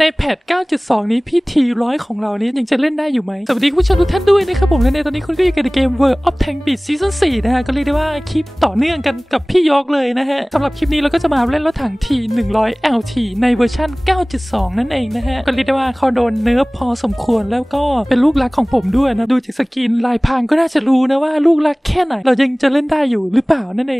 ใน patch 9.2 นี้พี่ T ร้อยของเรานี้ยังจะเล่นได้อยู่ไหม สวัสดีคุณผู้ชมทุกท่านด้วยนะครับผมและในตอนนี้คุณก็อยู่กับเกม World of Tank Blitz Season 4 นะฮะ ก็เรียกได้ว่าคลิปต่อเนื่องกันกับพี่ยกเลยนะฮะสำหรับคลิปนี้เราก็จะมาเล่นรถถัง T 100 LT ในเวอร์ชัน9.2 นั่นเองนะฮะ ก็เรียกได้ว่าเขาโดน nerf พอสมควรแล้วก็เป็นลูกรักของผมด้วยนะ ดูจาก skin ลายพรางก็น่าจะรู้นะว่าลูกรักแค่ไหน เรายังจะเล่นได้อยู่หรือเปล่านั่นเอ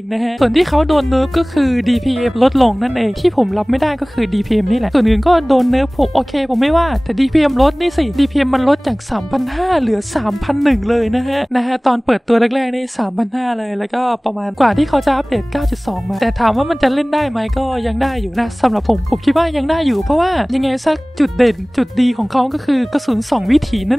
งนะฮะ ส่วนที่เขาโดน nerf ก็คือ DPM ลดลงนั่นเองที่ผมรับไม่ได้ก็คือ DPM นี่แหละส่วนอื่นก็โดนเนผมโอเค ผมไม่ว่า แต่ DPM ลดนี่สิ DPM มันลดจาก 3,500 เหลือ 3,001 เลยนะฮะ นะฮะ ตอนเปิดตัวแรกๆนี่ 3,500 เลย แล้วก็ประมาณกว่าที่เขาจะอัปเดต 9.2 มา แต่ถามว่ามันจะเล่นได้ไหมก็ยังได้อยู่นะสำหรับผม ผมคิดว่ายังได้อยู่ เพราะว่ายังไงสักจุดเด่นจุดดีของเขาก็คือกระสุน 2 วิถีนั่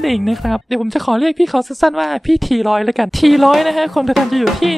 นเองนะครับ เดี๋ยวผมจะขอเรียกพี่เขาสั้นๆว่าพี่ทีร้อยแล้วกันทีร้อยนะฮะคนทางจะอยู่ที่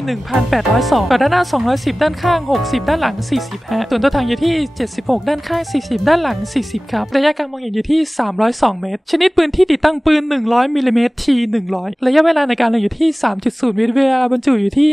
1,802ก่อนด้านหน้า 210 ด้านข้าง 60 ด้านหลัง 40ฮะส่วนตัวทางอยู่ที่ 76 ด้านข้าง 40 ด้านหลัง 40ครับระยะการมองเห็นอยู่ที่ 302 เมตร ชนิดปืนที่ติดตั้งปืน 100มิลลิเมตรที100ระยะเวลาในการเล็งอยู่ที่ 3.0 วิเวลาบรรจุอยู่ที่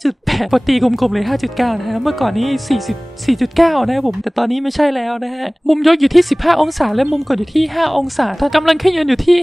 5.8ปกติกลมๆเลย 5.9 นะฮะเมื่อก่อนนี้ 40 4.9 นะครับผม แต่ตอนนี้ไม่ใช่แล้วนะฮะ มุมยกอยู่ที่ 15 องศา และมุมกดอยู่ที่ 5 องศาถ้ากำลังเครื่องยนต์อยู่ที่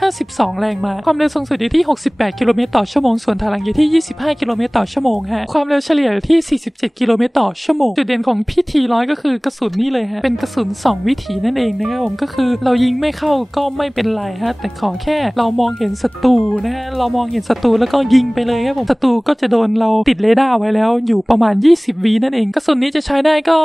552 แรงม้า ความเร็วสูงสุดอยู่ที่ 68 กิโลเมตรต่อชั่วโมง ส่วนทางหลังอยู่ที่ 25 กิโลเมตรต่อชั่วโมงฮะ ความเร็วเฉลี่ยอยู่ที่ 47 กิโลเมตรต่อชั่วโมง จุดเด่นของพี่ทีร้อยก็คือกระสุนนี่เลยฮะ เป็นกระสุน 2 วิถีนั่นเองนะครับผมก็คือเรายิงไม่เข้าก็ไม่เป็นไรฮะแต่ขอแค่เรามองเห็นศัตรูนะฮะเรามองเห็นศัตรูแล้วก็ยิงไปเลยครับผมศัตรูก็จะโดนเราติดเรดาร์ไว้แล้วอยู่ประมาณ 20วินั่นเองกระสุนนี้จะใช้ได้ก็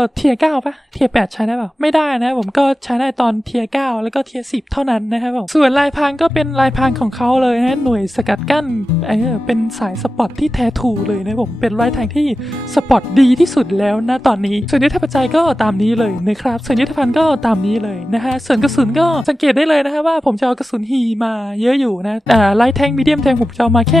tier 9ปะ tier 8ใช้ได้ปล่าไม่ได้นะผมก็ใช้ได้ตอน tier 9แล้วก็ tier 10เท่านั้นนะครับผมส่วนลายพรางก็เป็นลายพรางของเขาเลยนะหน่วยสกัดกั้นเออเป็นสาย spot ที่แท้ทรูเลยนะผมเป็น light tank ที่ spot ดีที่สุดแล้วนะตอนนี้ส่วนยุทธปัจจัยก็ตามนี้เลยนะครับส่วนยุทธภัณฑ์ก็ตามนี้เลยนะฮะส่วนกระสุนก็สังเกตได้เลยนะฮะว่าผมจะเอากระสุน HE มาเยอะอยู่นะอ่า light tank medium tank ผมจะเอามาแค่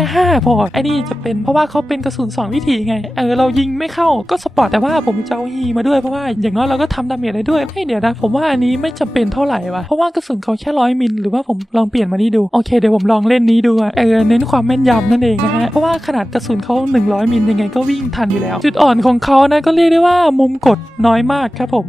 5 พอไอ้นี่จะเป็นเพราะว่าเขาเป็นกระสุน2 วิถีไงเออเรายิงไม่เข้าก็ spot แต่ว่าผมจะเอา HE มาด้วยเพราะว่าอย่างน้อยเราก็ทำ damage ได้ด้วยให้เดี๋ยวนะผมว่าอันนี้ไม่จำเป็นเท่าไหร่วะเพราะว่ากระสุนเขาแค่ร้อยมิลหรือว่าผมลองเปลี่ยนมานี่ดูโอเคเดี๋ยวผมลองเล่นนี้ดูอะเออเน้นความแม่นยำนั่นเองนะฮะเพราะว่าขนาดกระสุนเขา100มิลยังไงก็วิ่งทันอยู่แล้ว จุดอ่อนของเขานะก็เรียกได้ว่ามุมกดน้อยมากครับผม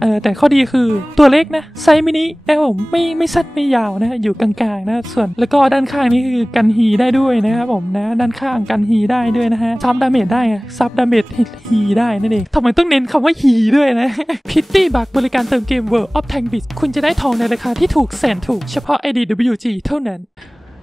เออแต่ข้อดีคือตัวเล็กนะไซส์มินินะครับผมไม่ไม่สั้นไม่ยาวนะอยู่กลางๆนะส่วนแล้วก็ด้านข้างนี่คือกัน HEAT ได้ด้วยนะครับผมนะด้านข้างกัน HEAT ได้ด้วยนะฮะซับ damage ได้ซับ damage HEAT ได้นั่นเองทำไมต้องเน้นคำว่า HEAT ด้วยนะพิตตี้บักบริการเติมเกม World of Tanks Blitz คุณจะได้ทองในราคาที่ถูกแสนถูกเฉพาะ IDWG เท่านั้น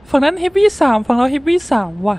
ฝั่งนั้น Heavy 3ฝั่งเรา Heavy 3ว่ะ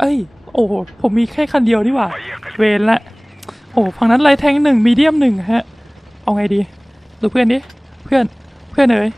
เอ้ย โอ้ผมมีแค่คันเดียวนี่หว่า เวรละ โอ้ฝั่งนั้นไลท์แทงหนึ่งมีเดียมหนึ่งฮะ เอาไงดี ดูเพื่อนดิ เพื่อน เพื่อนเอ๋ย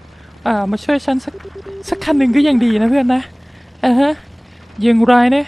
อ่า มาช่วยฉันสักสักคันหนึ่งก็ยังดีนะเพื่อนนะอ่าฮะยิงไรเนี่ย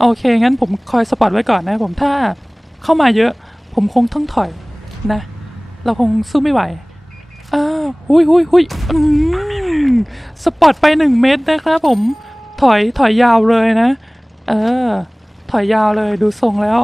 โอเคงั้นผมคอยสปอตไว้ก่อนนะผมถ้าเข้ามาเยอะ ผมคงต้องถอยนะ เราคงสู้ไม่ไหวอ้าวหุยหุยหุยอืมสปอตไปหนึ่งเมตรนะครับผมถอยถอยยาวเลยนะ เออ ถอยยาวเลยดูทรงแล้ว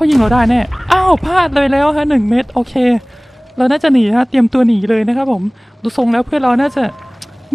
เขายิงเราได้แน่ อ้าวพลาดเลยแล้วฮะหนึ่งเมตรโอเค เราน่าจะหนีฮะเตรียมตัวหนีเลยนะครับผม ดูทรงแล้วเพื่อนเราน่าจะ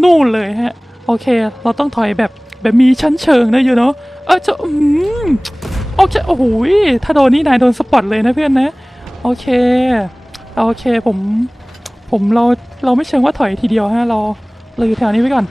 นู่นเลยฮะ โอเค เราต้องถอยแบบแบบมีชั้นเชิงนะอยู่เนาะ เออจะอืมโอเคโอ้โหยถ้าโดนนี่นายโดนสปอตเลยนะเพื่อนนะ โอเค โอเคผม ผมเราเราไม่เชิงว่าถอยทีเดียวฮะเราเราอยู่แถวนี้ไว้ก่อน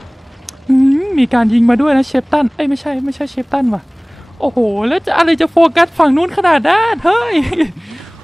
อืมมีการยิงมาด้วยนะเชฟตัน เอ้ยไม่ใช่ไม่ใช่เชฟตันว่ะ โอ้โห แล้วจะอะไรจะโฟกัสฝั่งนู้นขนาดนั้นเฮ้ย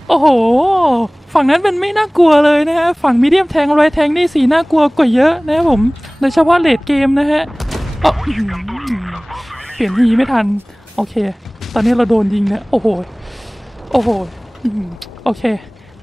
โอ้โห ฝั่งนั้นเป็นไม่น่ากลัวเลยนะฮะ ฝั่งมีเดียมแทงไรแทงนี่สีน่ากลัวกว่าเยอะนะครับผม โดยเฉพาะเลดเกมนะฮะเปลี่ยนฮีไม่ทัน โอเค ตอนนี้เราโดนยิงเนี่ยโอ้โห โอ้โห โอเค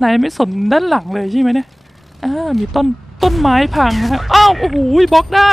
นายไม่สนด้านหลังเลยใช่ไหมเนี่ยอ่ามีต้นต้นไม้พังนะฮะ อ้าว โอ้โหบล็อกได้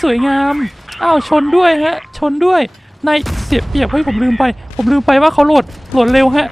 สวยงาม อ้าว ชนด้วยฮะ ชนด้วย นายเสียเปรียบเฮ้ยผมลืมไป ผมลืมไปว่าเขาโหลดโหลดเร็วฮะ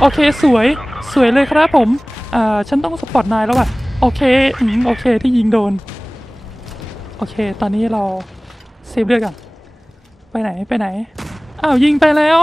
โอเคสวยสวยเลยครับผมอ่าฉันต้อง spot นายแล้วว่ะโอเคอืมโอเคที่ยิงโดน โอเค ตอนนี้เราเซฟเลือดก่อนไปไหนไปไหนอ้าวยิงไปแล้ว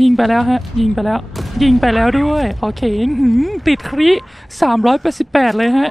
ยิงไปแล้วฮะ ยิงไปแล้ว ยิงไปแล้วด้วยโอเคหืมติดคริ388เลยฮะ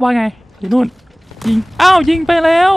ว่าไงอยู่นู่นยิงอ้าวยิงไปแล้ว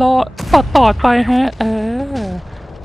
รอตอดตอดไปฮะเออ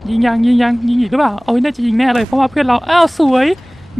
ยิงยังยิงยังยิงอีกหรือเปล่าเอาน่าจะยิงแน่เลยเพราะว่าเพื่อนเราอ้าวสวย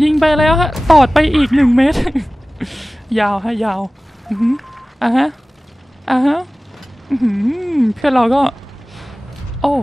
ยิงไปแล้วฮะตอดไปอีกหนึ่งเมตร ยาวฮะยาวอือฮึอะฮะอะฮะเพื่อนเราก็ โอ้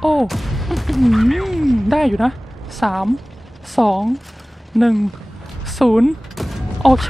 โอ้ได้อยู่นะสามสองหนึ่งศูนย์โอเค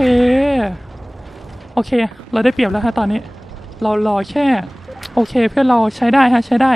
โอเค เราได้เปรียบแล้วฮะตอนนี้ เรารอแค่ โอเคเพื่อนเราใช้ได้ฮะใช้ได้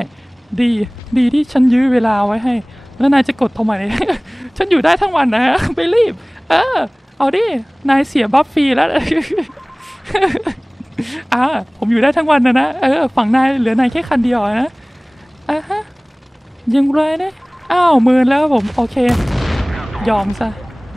ดี ดีที่ฉันยื้อเวลาไว้ให้ แล้วนายจะกดทำไม ฉันอยู่ได้ทั้งวันนะฮะไม่รีบ เออ เอาดิ นายเสียบัฟฟรีแล้ว อ่า ผมอยู่ได้ทั้งวันนะนะ เออ ฝั่งนายเหลือนายแค่คันเดียวนะอะฮะ ยังไรนะอ้าวมื่นแล้วผม โอเค ยอมซะ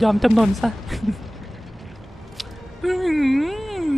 ยอมจำนนซะ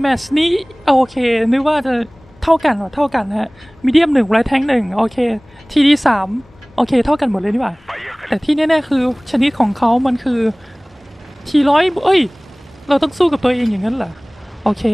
แมชนี้ โอเค นึกว่าจะ เท่ากันเหรอเท่ากันฮะมีเดียมหนึ่งไรแทงหนึ่งโอเคทีดีสามโอเค เท่ากันหมดเลยนี่หว่า แต่ที่แน่ๆคือชนิดของเขามันคือทีร้อยเอ้ย เราต้องสู้กับตัวเองอย่างนั้นเหรอ โอเค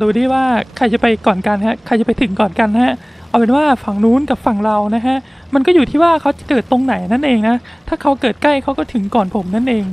ดูดิว่าใครจะไปก่อนกันฮะ ใครจะไปถึงก่อนกันฮะ เอาเป็นว่าฝั่งนู้นกับฝั่งเรานะฮะ มันก็อยู่ที่ว่าเขาจะเกิดตรงไหนนั่นเองนะ ถ้าเขาเกิดใกล้เขาก็ถึงก่อนผมนั่นเอง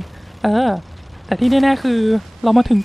เออ แต่ที่แน่ๆคือเรามาถึง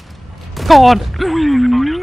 ก่อนอ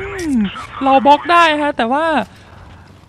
เราบล็อกได้ฮะ แต่ว่า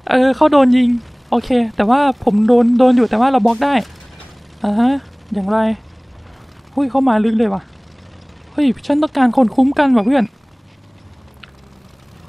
เออเขาโดนยิง โอเค แต่ว่าผมโดนโดนอยู่แต่ว่าเราบล็อกได้อ่าฮะอย่างไรหุ้ยเขามาลึกเลยว่ะเฮ้ยฉันต้องการคนคุ้มกันว่ะเพื่อน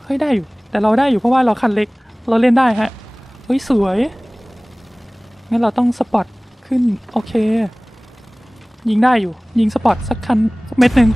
เฮ้ยได้อยู่ แต่เราได้อยู่เพราะว่าเราคันเล็ก เราเล่นได้ฮะเฮ้ยสวยงั้นเราต้องสปอตขึ้นโอเค ยิงได้อยู่ ยิงสปอตสักคันเม็ดหนึ่ง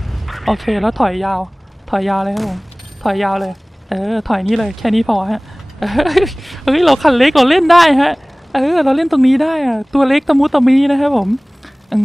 โอเค แล้วถอยยาว ถอยยาวเลยครับผมถอยยาวเลย เออถอยนี้เลยแค่นี้พอฮะเฮ้ยเราคันเล็กเราเล่นได้ฮะ เออ เราเล่นตรงนี้ได้อะตัวเล็กตะมุตะมีนะครับผมอื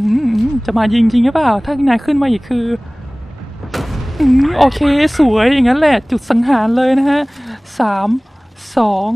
มจะมายิงจริงหรือเปล่า ถ้านายขึ้นมาอีกคืออืมโอเคสวยอย่างนั้นแหละจุดสังหารเลยนะฮะสามสอง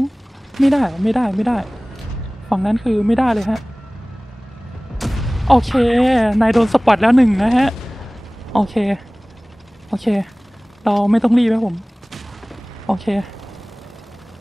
ไม่ได้ไม่ได้ไม่ได้ ฝั่งนั้นคือไม่ได้เลยฮะ โอเคนายโดนสปอตแล้วหนึ่งนะฮะ โอเค โอเค เราไม่ต้องรีบนะผม โอเค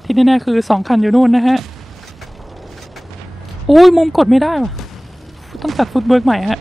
ที่แน่ๆคือสองคันอยู่นู่นนะฮะโอ้ยมุมกดไม่ได้ว่ะต้องจัด footwork ใหม่ฮะ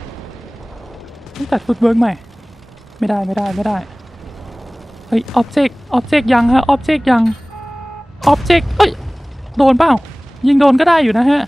ต้องจัด footwork ใหม่ ไม่ได้ไม่ได้ไม่ได้เฮ้ย Object Object ยังฮะ Object ยัง Object เอ้ยโดนเปล่ายิงโดนก็ได้อยู่นะฮะ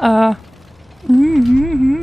เอ่ออออื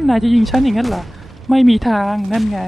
นายจะยิงฉันอย่างนั้นเหรอไม่มีทางนั่นไง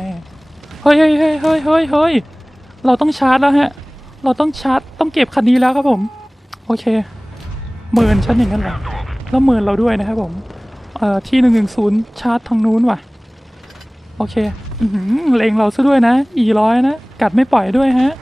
เฮ้ยเฮ้ยเฮ้ยเฮ้ยเฮ้ยเราต้องชาร์จแล้วฮะ เราต้องชาร์จต้องเก็บคันนี้แล้วครับผม โอเคเมินฉันอย่างนั้นเหรอแล้วเมินเราด้วยนะครับผมเอ่อที่หนึ่งหนึ่งศูนย์ชาร์จทางนู้นว่ะ โอเคอเลงเราซะด้วยนะอีร้อยนะ กัดไม่ปล่อยด้วยฮะ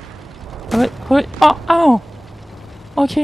เฮ้ยเฮ้ยอ้าวอ้าวโอเค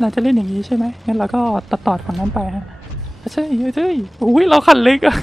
น่าจะเล่นอย่างนี้ใช่ไหมงั้นเราก็ตัดตอดฝั่งนั้นไปฮะใช่ใช่อุ้ยเราคันเล็กอะ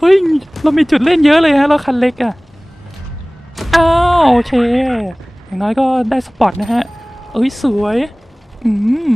เฮ้ยเรามีจุดเล่นเยอะเลยฮะเราคันเล็กอะอ้าวโอเค อย่างน้อยก็ได้สปอตนะฮะ เอ้ยสวย อืม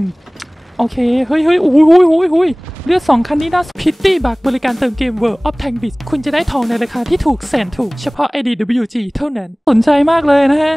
โอเค เฮ้ยเฮ้ยอุ้ยอุ้ยอุ้ยอุ้ยเลือดสองคันนี้น่าพิตตี้บักบริการเติมเกม World of Tank b i t คุณจะได้ทองในราคาที่ถูกแสนถูก เฉพาะ IDWG เท่านั้น สนใจมากเลยนะฮะ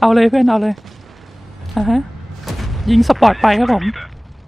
เอาเลยเพื่อนเอาเลยอะฮะ ยิงสปอร์ตไปครับผม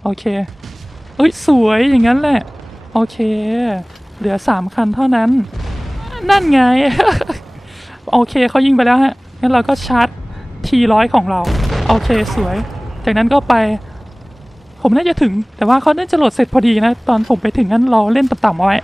โอเค เอ้ยสวยอย่างนั้นแหละ โอเค เหลือสามคันเท่านั้น นั่นไง โอเคเขายิงไปแล้วฮะ งั้นเราก็ชาร์จ ทีร้อยของเรา โอเคสวย จากนั้นก็ไป ผมน่าจะถึง แต่ว่าเขาน่าจะโหลดเสร็จพอดีนะ ตอนผมไปถึงงั้นเราเล่นต่ำๆเอาไว้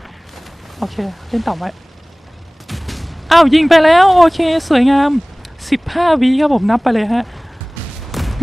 โอเค เล่นต่ำไว้ อ้าว ยิงไปแล้ว โอเค สวยงาม 15วิครับผมนับไปเลยฮะ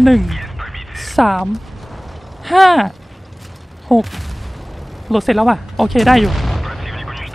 หนึ่งสามห้าหกโหลดเสร็จแล้วว่ะ โอเคได้อยู่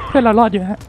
เพื่อนเรารอดอยู่ฮะ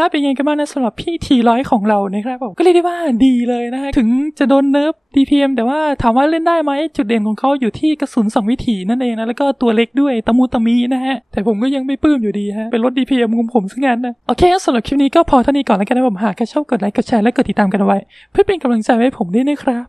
อะเป็นไงกันบ้างนะสำหรับพี่ T ร้อยของเรานะครับผมก็เรียกได้ว่าดีเลยนะฮะถึงจะโดนเนิร์ฟ DPM แต่ว่าถามว่าเล่นได้ไหมจุดเด่นของเขาอยู่ที่กระสุนสองวิถีนั่นเองนะแล้วก็ตัวเล็กด้วยตะมูตะมีนะฮะแต่ผมก็ยังไม่ปลื้มอยู่ดีฮะเป็นรถ DPM ของผมซะงั้นนะโอเคสำหรับคลิปนี้ก็พอเท่านี้ก่อนแล้วกันนะผมหากชอบกดไลค์กดแชร์และกดติดตามกันไว้ เพื่อเป็นกำลังใจให้ผมด้วยนะครับ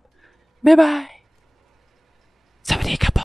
บ๊ายบายสวัสดีครับ